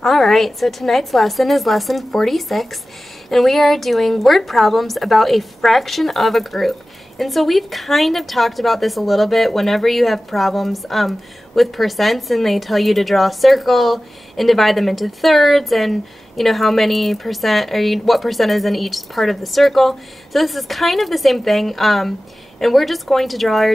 Alright, so tonight's lesson is lesson 46, and we are doing word problems about a fraction of a group. And so we've kind of talked about this a little bit whenever you have problems um, with percents and they tell you to draw a circle and divide them into thirds and you know how many percent or what percent is in each part of the circle. So this is kind of the same thing um, and we're just going to draw our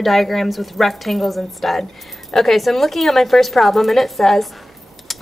diagrams with rectangles instead. Okay, so I'm looking at my first problem and it says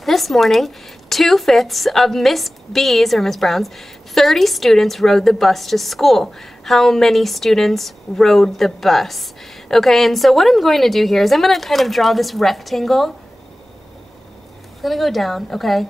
this morning, two-fifths of Miss B's, or Miss Brown's, 30 students rode the bus to school. How many students rode the bus? Okay, and so what I'm going to do here is I'm going to kind of draw this rectangle. I'm going to go down, okay?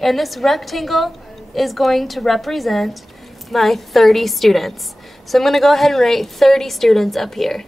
And this rectangle is going to represent my 30 students. So I'm going to go ahead and write 30 students up here.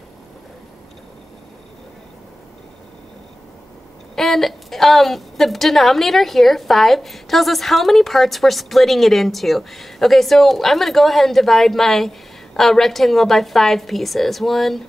And um, the denominator here, 5, tells us how many parts we're splitting it into. Okay, so I'm going to go ahead and divide my uh, rectangle by 5 pieces. One,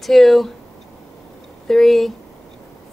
two, three,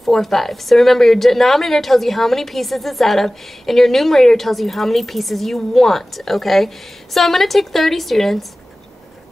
four, five. So remember, your denominator tells you how many pieces it's out of, and your numerator tells you how many pieces you want, okay? So I'm going to take 30 students,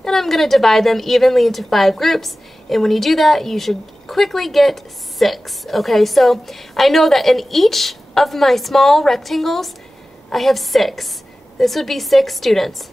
and I'm going to divide them evenly into 5 groups, and when you do that, you should quickly get six. Okay, so I know that in each of my small rectangles, I have six. This would be six students.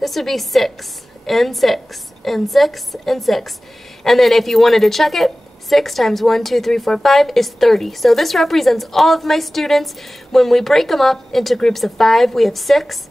This would be six, and six, and six, and six. And then if you wanted to check it, 6 times 1, 2, 3, 4, 5 is 30. So this represents all of my students. When we break them up into groups of 5, we have 6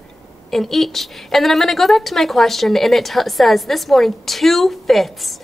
in each. And then I'm going to go back to my question, and it says this morning, 2 fifths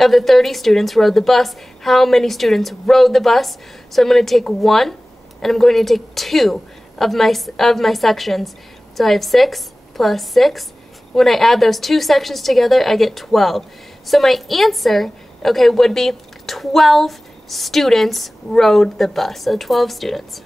of the 30 students rode the bus. How many students rode the bus? So I'm going to take one and I'm going to take two of my, of my sections. So I have 6 plus 6. When I add those two sections together, I get 12. So my answer, okay, would be 12 students rode the bus. So 12 students.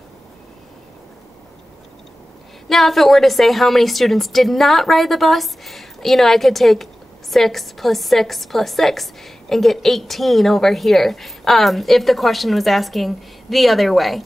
Now, if it were to say how many students did not ride the bus, you know, I could take 6 plus 6 plus 6 and get 18 over here um, if the question was asking the other way.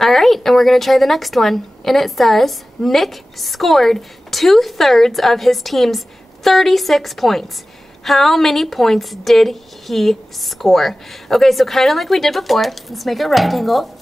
Alright, and we're going to try the next one. And it says, Nick scored two-thirds of his team's 36 points. How many points did he score? Okay, so kind of like we did before. Let's make a rectangle.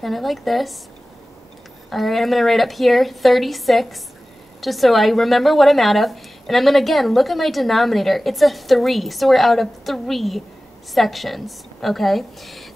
Kind of like this. Alright, I'm going to write up here 36, just so I remember what I'm out of. And I'm going to, again, look at my denominator. It's a 3, so we're out of 3 sections, okay?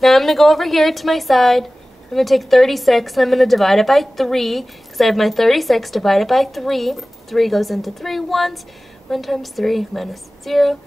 Now I'm going to go over here to my side. I'm going to take 36, and I'm going to divide it by 3, because I have my 36 divided by 3. 3 goes into 3 once. 1 times 3 minus 0.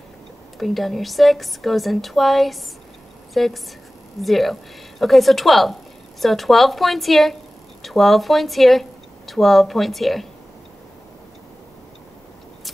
Bring down your 6, goes in twice. 6, 0. Okay, so 12. So 12 points here, 12 points here, 12 points here.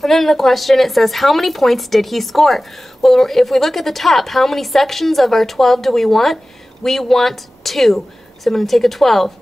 And then the question, it says, how many points did he score? Well, if we look at the top, how many sections of our 12 do we want? We want two. So I'm going to take a 12.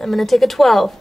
I'm going to take a 12.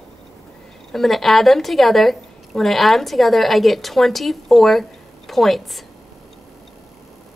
I'm going to add them together. When I add them together, I get 24 points.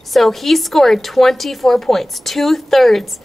So he scored 24 points, two-thirds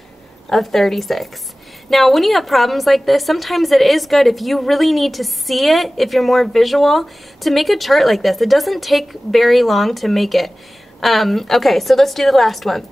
of 36. Now, when you have problems like this, sometimes it is good if you really need to see it, if you're more visual, to make a chart like this. It doesn't take very long to make it. Um, okay, so let's do the last one.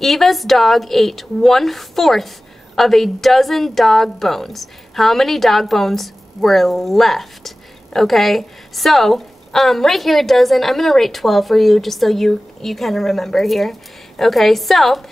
Eva's dog ate one-fourth of a dozen dog bones. How many dog bones were left? Okay, so um, right here, a dozen. I'm going to write 12 for you just so you, you kind of remember here. Okay, so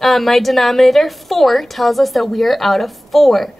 um, my denominator, 4, tells us that we are out of 4.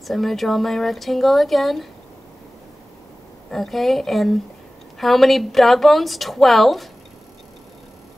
So I'm going to draw my rectangle again. Okay, and how many dog bones? 12.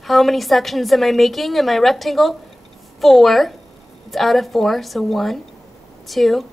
How many sections am I making in my rectangle? 4. It's out of 4, so 1, 2,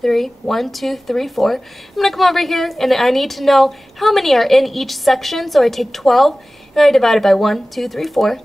3, 1, 2, 3, 4. I'm going to come over here, and I need to know how many are in each section, so I take 12, and I divide it by 1, 2, 3, 4.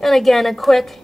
And again, a quick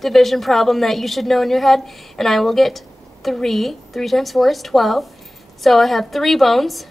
division problem that you should know in your head. And I will get 3. 3 times 4 is 12. So I have 3 bones,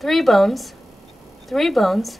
3 bones, 3 bones,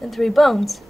and 3 bones.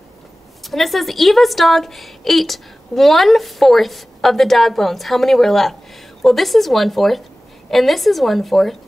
And it says Eva's dog ate one fourth of the dog bones. How many were left? Well, this is one fourth, and this is one fourth,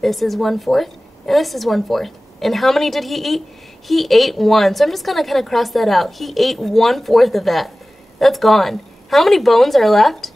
this is one fourth, and this is one fourth. And how many did he eat? He ate one. So I'm just going to kind of cross that out. He ate one fourth of that. That's gone. How many bones are left?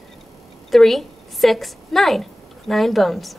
Three, six, nine. Nine bones.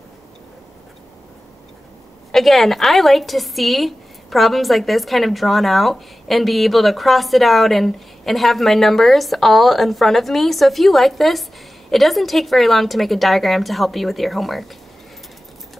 Again, I like to see problems like this kind of drawn out and be able to cross it out and, and have my numbers all in front of me. So if you like this, it doesn't take very long to make a diagram to help you with your homework.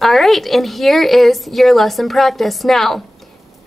Alright, and here is your lesson practice. Now,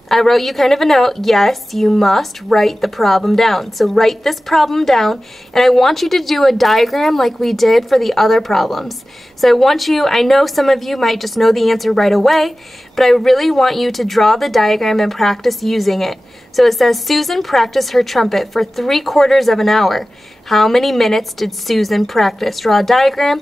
I wrote you kind of a note. Yes, you must write the problem down. So write this problem down, and I want you to do a diagram like we did for the other problems. So I want you, I know some of you might just know the answer right away, but I really want you to draw the diagram and practice using it. So it says, Susan practiced her trumpet for three quarters of an hour. How many minutes did Susan practice? Draw a diagram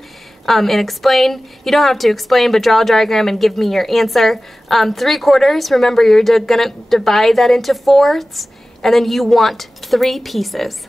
um, and explain. You don't have to explain, but draw a diagram and give me your answer. Um, three quarters, remember you're going to divide that into fourths, and then you want three pieces.